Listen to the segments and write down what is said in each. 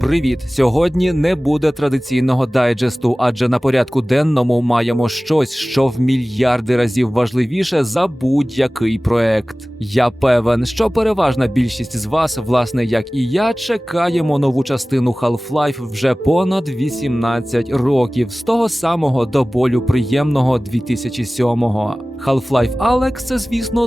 Привіт! Сьогодні не буде традиційного дайджесту, адже на порядку денному маємо щось, що в мільярди разів важливіше за будь-який проект. Я певен, що переважна більшість з вас, власне, як і я, чекаємо нову частину Half-Life вже понад 18 років, з того самого до болю приємного 2007-го. Half-Life Alex це, звісно,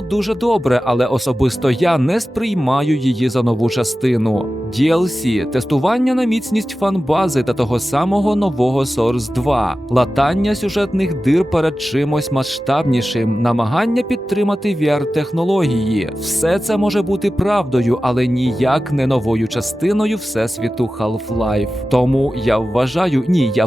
дуже добре, але особисто я не сприймаю її за нову частину. DLC – тестування на міцність фанбази та того самого нового Source 2, латання сюжетних дир перед чимось масштабнішим, намагання підтримати VR-технології. Все це може бути правдою, але ніяк не новою частиною всесвіту Half-Life. Тому я вважаю, ні, я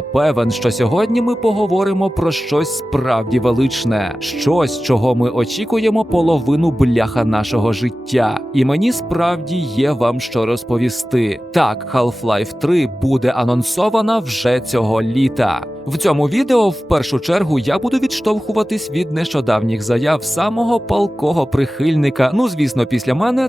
певен, що сьогодні ми поговоримо про щось справді величне, щось, чого ми очікуємо половину бляха нашого життя. І мені справді є вам що розповісти. Так, Half-Life 3 буде анонсована вже цього літа. В цьому відео в першу чергу я буду відштовхуватись від нещодавніх заяв самого палкого прихильника, ну звісно, після мене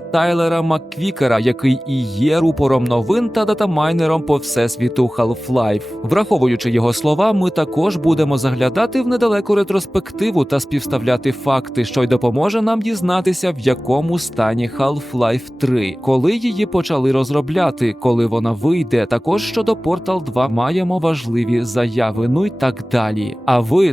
Тайлера Макквікера, який і є рупором новин та датамайнером по всесвіту Half-Life. Враховуючи його слова, ми також будемо заглядати в недалеку ретроспективу та співставляти факти, що й допоможе нам дізнатися, в якому стані Half-Life 3, коли її почали розробляти, коли вона вийде. Також щодо Portal 2 маємо важливі заяви ну й так далі. А ви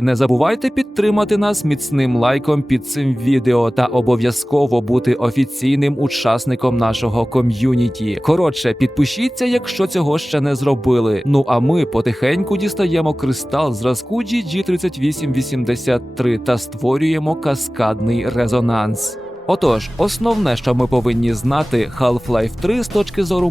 не забувайте підтримати нас міцним лайком під цим відео та обов'язково бути офіційним учасником нашого ком'юніті. Коротше, підпишіться, якщо цього ще не зробили. Ну а ми потихеньку дістаємо кристал зразку GG3883 та створюємо каскадний резонанс. Отож, основне, що ми повинні знати, Half-Life 3 з точки зору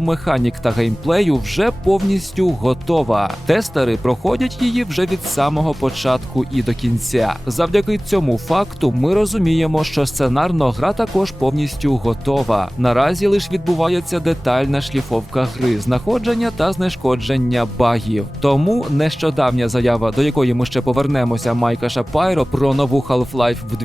механік та геймплею вже повністю готова. Тестери проходять її вже від самого початку і до кінця. Завдяки цьому факту ми розуміємо, що сценарно гра також повністю готова. Наразі лише відбувається детальна шліфовка гри, знаходження та знешкодження багів. Тому нещодавня заява, до якої ми ще повернемося, Майка Шапайро про нову Half-Life в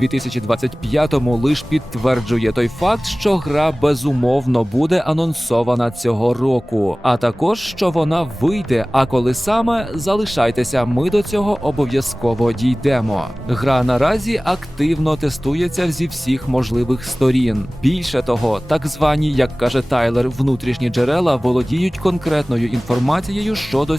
2025-му лише підтверджує той факт, що гра безумовно буде анонсована цього року, а також що вона вийде. А коли саме залишайтеся, ми до цього обов'язково дійдемо. Гра наразі активно тестується зі всіх можливих сторін. Більше того, так звані, як каже Тайлер, внутрішні джерела володіють конкретною інформацією щодо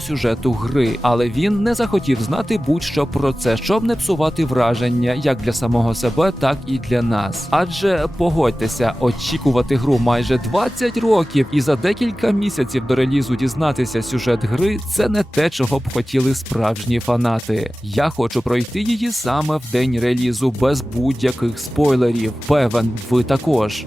сюжету гри, але він не захотів знати будь-що про це, щоб не псувати враження як для самого себе, так і для нас. Адже погодьтеся, очікувати гру майже 20 років і за декілька місяців до релізу дізнатися сюжет гри це не те, чого б хотіли справжні фанати. Я хочу пройти її саме в день релізу без будь-яких спойлерів. Певен, ви також.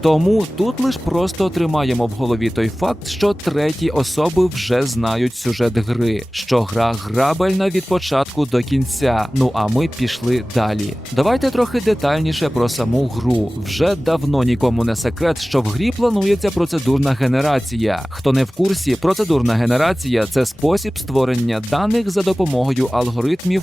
Тому тут лиш просто тримаємо в голові той факт, що треті особи вже знають сюжет гри, що гра грабельна від початку до кінця. Ну а ми пішли далі. Давайте трохи детальніше про саму гру. Вже давно нікому не секрет, що в грі планується процедурна генерація. Хто не в курсі, процедурна генерація це спосіб створення даних за допомогою алгоритмів,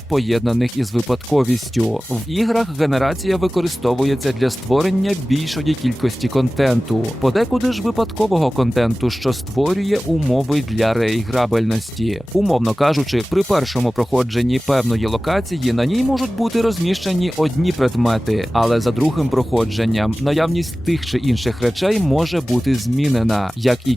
поєднаних із випадковістю. В іграх генерація використовується для створення більшої кількості контенту, подекуди ж випадкового контенту, що створює умови для реіграбельності. Умовно кажучи, при першому проходженні певної локації на ній можуть бути розміщені одні предмети, але за другим проходженням наявність тих чи інших речей може бути змінена, як і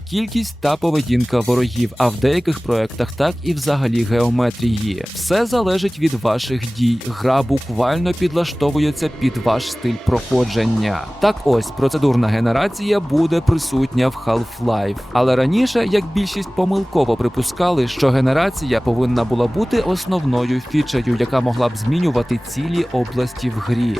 кількість та поведінка ворогів, а в деяких проектах так і взагалі геометрії. Все залежить від ваших дій. Гра буквально підлаштовується під ваш стиль проходження. Так ось процедурна генерація буде присутня в Half-Life. Але раніше, як більшість помилково припускали, що генерація повинна була бути основною фічею, яка могла б змінювати цілі області в грі.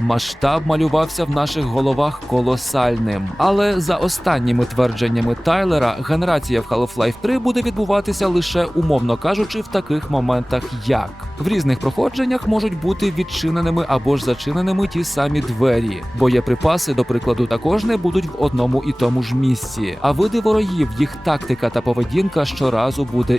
Масштаб малювався в наших головах колосальним. Але за останніми твердженнями Тайлера, генерація в Half-Life 3 буде відбуватися лише умовно кажучи в таких моментах, як В різних проходженнях можуть бути відчиненими або ж зачиненими ті самі двері. Боєприпаси, до прикладу, також не будуть в одному і тому ж місці. А види ворогів, їх тактика та поведінка щоразу буде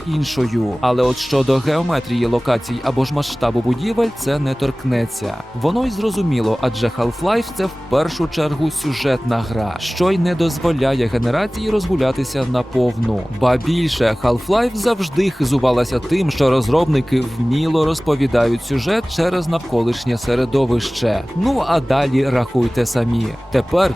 іншою. Але от щодо геометрії локацій або ж масштабу будівель, це не торкнеться. Воно й зрозуміло, адже Half-Life це в першу чергу сюжетна гра, що й не дозволяє генерації розгулятися наповну. Ба більше Half-Life завжди хизувалася тим, що розробники вміло розповідають сюжет через навколишнє середовище. Ну а далі рахуйте самі. Тепер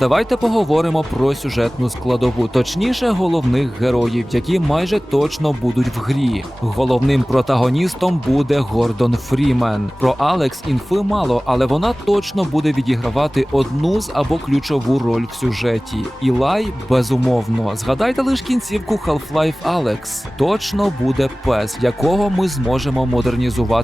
давайте поговоримо про сюжетну складову, точніше, головних героїв, які майже точно будуть в грі. Головним протагоністом буде Гордон Фрімен. Про Алекс інфи мало, але вона точно буде відігравати одну з або ключову роль в сюжеті. Ілай безумовно. Згадайте лише кінцівку Half-Life Alex. Точно буде пес, якого ми зможемо модернізувати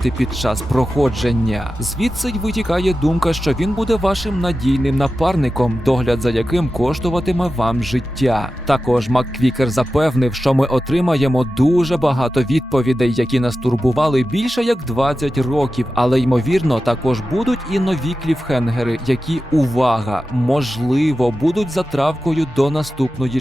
під час проходження. Звідси витікає думка, що він буде вашим надійним напарником, догляд за яким коштуватиме вам життя. Також МакКвікер запевнив, що ми отримаємо дуже багато відповідей, які нас турбували більше як 20 років, але ймовірно, також будуть і нові кліфхенгери, які увага, можливо, будуть затравкою до наступної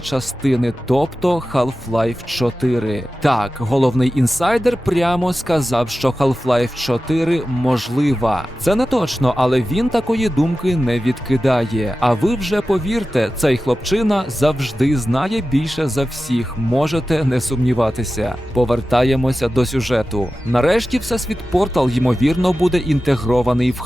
частини, тобто Half-Life 4. Так, головний інсайдер прямо сказав, що Half-Life 4 можлива. Це не точно, але він такої думки не відкидає. А ви вже повірте, цей хлопчина завжди знає більше за всіх. Можете не сумніватися. Повертаємося до сюжету. Нарешті всесвіт Портал ймовірно буде інтегрований в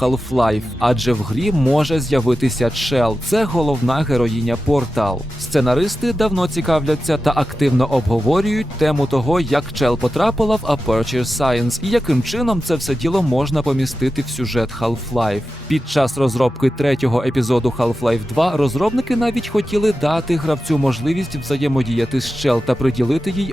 Half-Life, адже в грі може з'явитися Чел. Це головна героїня Портал. Сценаристи давно цікавляться та активно обговорюють тему того, як Чел потрапила в Aperture Science і яким чином це все діло можна помістити в сюжет Half-Life. Під час розробки третього епізоду Half-Life 2 розробники навіть хотіли дати гравцю можливість взаємодіяти з Чел та приділити їй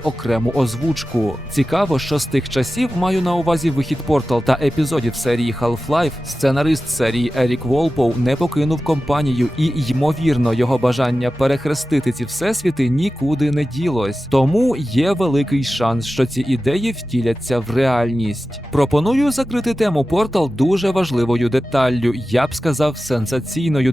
окрему озвучку. Цікаво, що з тих часів маю на увазі вихід Портал та епізодів серії Half-Life, сценарист серії Ерік Волпоу не покинув компанію, і ймовірно його бажання перехрестити ці всесвіти нікуди не ділось. Тому є великий шанс, що ці ідеї втіляться в реальність. Пропоную закрити тему Портал дуже важливою деталлю, я б сказав, сенсаційною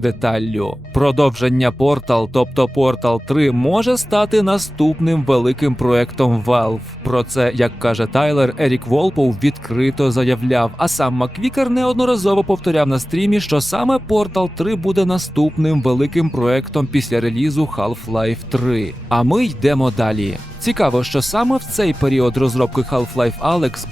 деталлю. Продовження Портал, тобто Портал 3, може стати наступним великим проектом Valve. Про це, як каже Тайлер, Ерік Волпов відкрито заявляв. А сам Маквікер неодноразово повторяв на стрімі, що саме Portal 3 буде наступним великим проектом після релізу Half-Life 3. А ми йдемо далі. Цікаво, що саме в цей період розробки Half-Life Alyx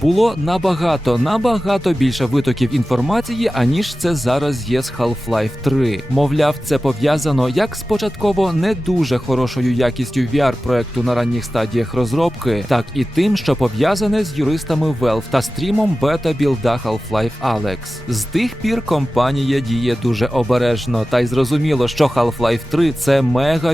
було набагато набагато більше витоків інформації, аніж це зараз є з Half-Life 3. Мовляв, це пов'язано як з початково не дуже хорошою якістю VR-проекту на ранніх стадіях розробки, так і тим, що пов'язане з юристами Valve та стрімом бета-білда Half-Life Alyx. З тих пір компанія діє дуже обережно, та й зрозуміло, що Half-Life 3 це мега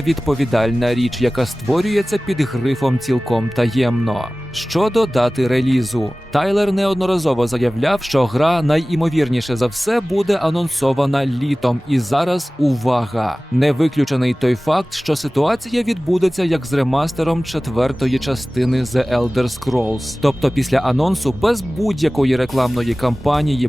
відповідальна річ, яка створюється під грифом цілком таємно. Щодо дати релізу, Тайлер неодноразово заявляв, що гра найімовірніше за все буде анонсована літом. І зараз увага! Не виключений той факт, що ситуація відбудеться як з ремастером четвертої частини The Elder Scrolls. Тобто після анонсу без будь-якої рекламної кампанії,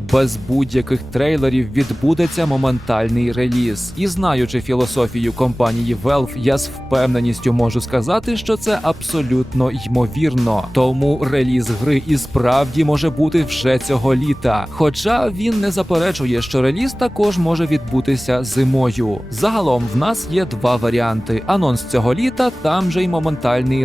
без будь-яких трейлерів відбудеться моментальний реліз. І знаючи філософію компанії Valve, я з впевненістю можу сказати, що це абсолютно ймовірно. Тому реліз гри і справді може бути вже цього літа. Хоча він не заперечує, що реліз також може відбутися зимою. Загалом в нас є два варіанти: анонс цього літа, там же й моментальний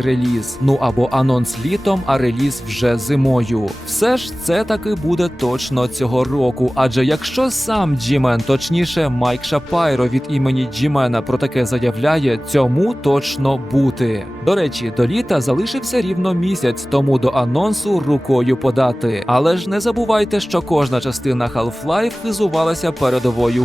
реліз. Ну або анонс літом, а реліз вже зимою. Все ж це таки буде точно цього року. Адже якщо сам Джімен, точніше Майк Шапайро від імені Джімена про таке заявляє, цьому точно бути. До речі, до літа залишився рівно місяць, тому до анонсу рукою подати. Але ж не забувайте, що кожна частина Half-Life хизувалася передовою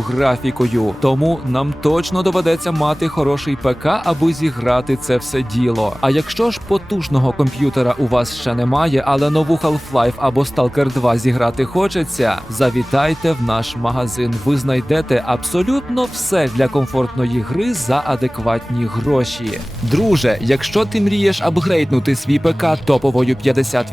графікою, тому нам точно доведеться мати хороший ПК, аби зіграти це все діло. А якщо ж потужного комп'ютера у вас ще немає, але нову Half-Life або Stalker 2 зіграти хочеться, завітайте в наш магазин. Ви знайдете абсолютно все для комфортної гри за адекватні гроші. Друже, якщо ти мрієш апгрейднути свій ПК, то топовою 50,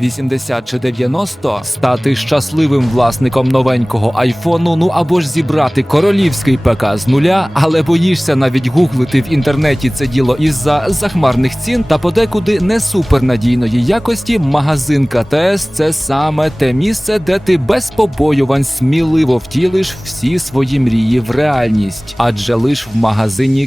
80 чи 90, стати щасливим власником новенького айфону, ну або ж зібрати королівський ПК з нуля, але боїшся навіть гуглити в інтернеті це діло із-за захмарних цін та подекуди не супернадійної якості. Магазин КТС це саме те місце, де ти без побоювань сміливо втілиш всі свої мрії в реальність. Адже лиш в магазині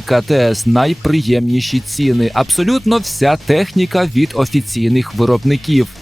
КТС найприємніші ціни, абсолютно вся техніка від офіційних виробників.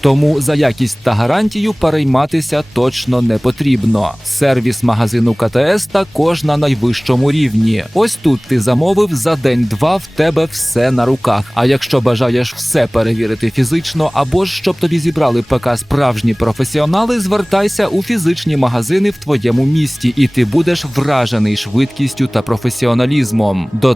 Тому за якість та гарантію перейматися точно не потрібно. Сервіс магазину КТС також на найвищому рівні. Ось тут ти замовив за день-два в тебе все на руках. А якщо бажаєш все перевірити фізично, або ж щоб тобі зібрали ПК справжні професіонали, звертайся у фізичні магазини в твоєму місті, і ти будеш вражений швидкістю та професіоналізмом. До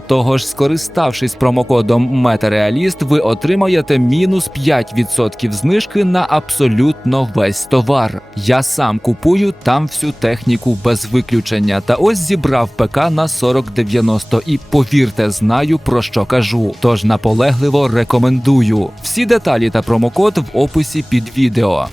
того ж, скориставшись промокодом Метареаліст, ви отримаєте мінус 5% знижки на абсолютно весь товар. Я сам купую там всю техніку без виключення. Та ось зібрав ПК на 4090 і повірте, знаю про що кажу. Тож наполегливо рекомендую. Всі деталі та промокод в описі під відео.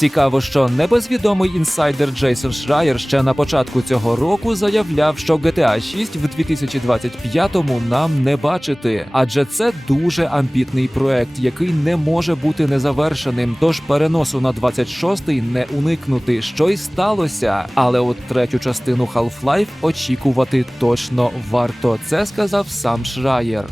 Цікаво, що небезвідомий інсайдер Джейсон Шрайер ще на початку цього року заявляв, що GTA 6 в 2025-му нам не бачити, адже це дуже амбітний проект, який не може бути незавершеним. Тож переносу на 26-й не уникнути, що й сталося. Але от третю частину Half-Life очікувати точно варто. Це сказав сам Шрайер.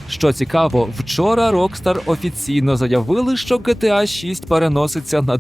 Що цікаво, вчора Rockstar офіційно заявили, що GTA 6 переноситься на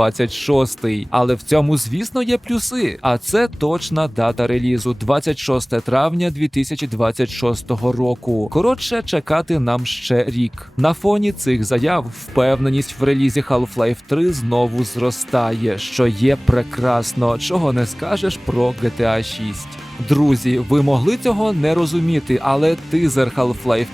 2026, але в цьому, звісно, є плюси. А це точна дата релізу 26 травня 2026 року. Коротше, чекати нам ще рік. На фоні цих заяв впевненість в релізі Half-Life 3 знову зростає, що є прекрасно, чого не скажеш про GTA 6. Друзі, ви могли цього не розуміти, але тизер Half-Life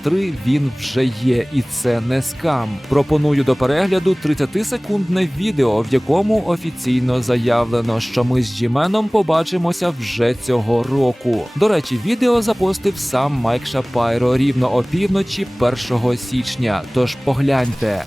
3 він вже є, і це не скам. Пропоную до перегляду 30-секундне відео, в якому офіційно заявлено, що ми з Джіменом побачимося вже цього року. До речі, відео запостив сам Майк Шапайро рівно опівночі 1 січня. Тож погляньте.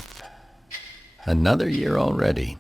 Another year already.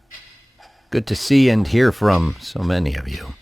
Good to see and hear from so many of you.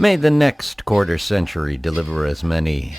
May the next quarter century deliver as many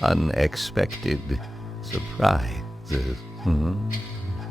unexpected surprises hmm,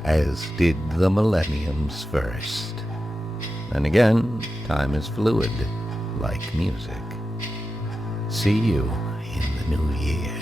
as did the millenniums first. And again, time is fluid, like music. See you in the new year.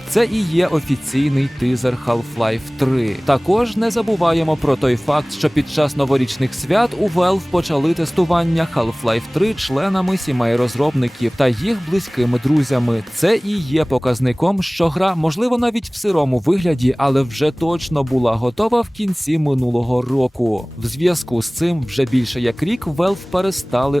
Це і є офіційний тизер Half-Life 3. Також не забуваємо про той факт, що під час новорічних свят у Valve почали тестування Half-Life 3 членами сімей розробників та їх близькими друзями. Це і є показником, що гра, можливо, навіть в сирому вигляді, але вже точно була готова в кінці минулого року. В зв'язку з цим вже більше як рік Valve перестали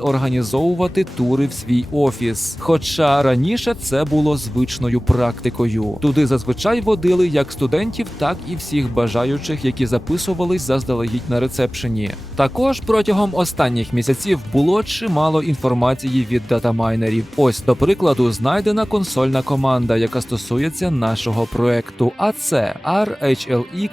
організовувати тури в свій офіс. Хоча раніше це було звичною практикою. Туди зазвичай водили як студентів, так і всіх бажаючих, які записувались заздалегідь на рецепшені. Також протягом останніх місяців було чимало інформації від датамайнерів. Ось, до прикладу, знайдена консольна команда, яка стосується нашого проекту. А це RHLX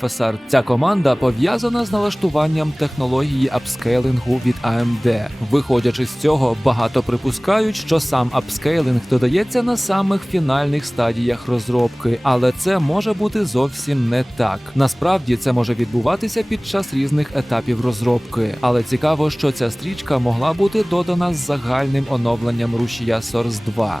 FSR. Ця команда пов'язана з налаштуванням технології апскейлингу від AMD. Виходячи з цього, багато припускають, що сам апскейлинг додається на самих фінальних стадіях розробки, але це може бути зовсім не так. Насправді це може відбуватися під час різних етапів розробки. Але цікаво, що ця стрічка могла бути додана з загальним оновленням рушія Source 2.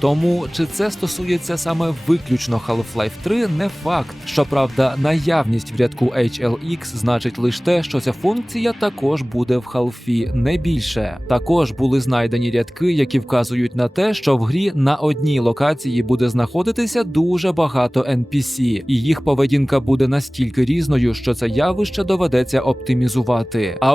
Тому чи це стосується саме виключно Half-Life 3, не факт. Щоправда, наявність в рядку HLX значить лише те, що ця функція також буде в Half, не більше. Також були знайдені рядки, які вказують на те, що в грі на одній локації буде знаходитися дуже багато NPC, і їх поведінка буде настільки різною, що це явище доведеться оптимізувати. А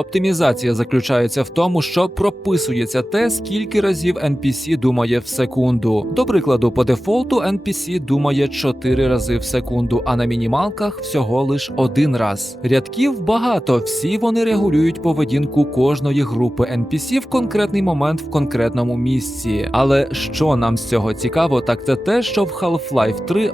оптимізація заключається в тому, що прописується те, скільки разів NPC думає в секунду. До прикладу, по дефолту NPC думає 4 рази в секунду, а на мінімалках всього лиш один раз. Рядків багато, всі вони регулюють поведінку кожної групи NPC в конкретний момент в конкретному місці. Але що нам з цього цікаво, так це те, що в Half-Life 3 3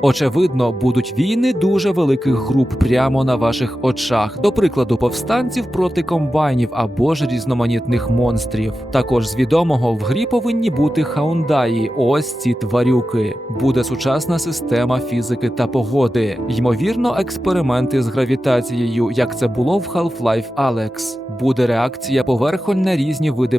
очевидно будуть війни дуже великих груп прямо на ваших очах, до прикладу, повстанців проти комбайнів або ж різноманітних монстрів. Також з відомого в грі повинні бути хаундаї. Ось ці тварюки. Буде сучасна система фізики та погоди. Ймовірно, експерименти з гравітацією, як це було в Half-Life Alyx. Буде реакція поверхонь на різні види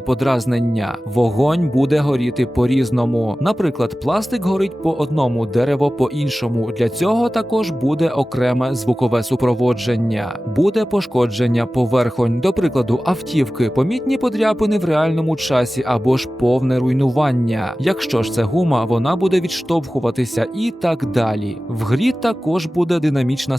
подразнення. Вогонь буде горіти по-різному. Наприклад, пластик горить по одному, дерево по іншому. Для цього також буде окреме звукове супроводження. Буде пошкодження поверхонь, до прикладу, автівки, помітні подряпини в реальному часі або ж повне руйнування. Якщо ж це гума, вона буде відштовхуватися і так далі. В грі також буде динамічна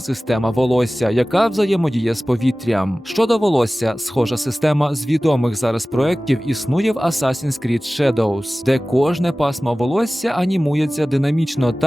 система волосся, яка взаємодіє з повітрям. Щодо волосся, схожа система з відомих зараз проєктів існує в Assassin's Creed Shadows, де кожне пасмо волосся анімується динамічно та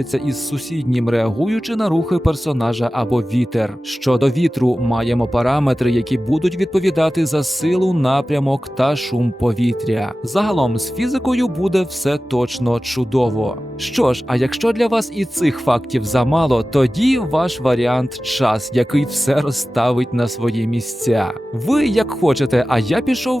анімується із сусіднім, реагуючи на рухи персонажа або вітер. Щодо вітру, маємо параметри, які будуть відповідати за силу, напрямок та шум повітря. Загалом з фізикою буде все точно чудово. Що ж, а якщо для вас і цих фактів замало, тоді ваш варіант час, який все розставить на свої місця. Ви як хочете, а я пішов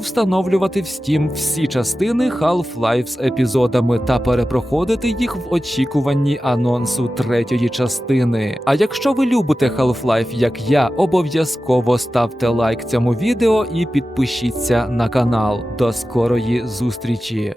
встановлювати в Steam всі частини Half-Life з епізодами та перепроходити їх в очікуванні анонсу третьої частини. А якщо ви любите Half-Life, як я, обов'язково ставте лайк цьому відео і підпишіться на канал. До скорої зустрічі!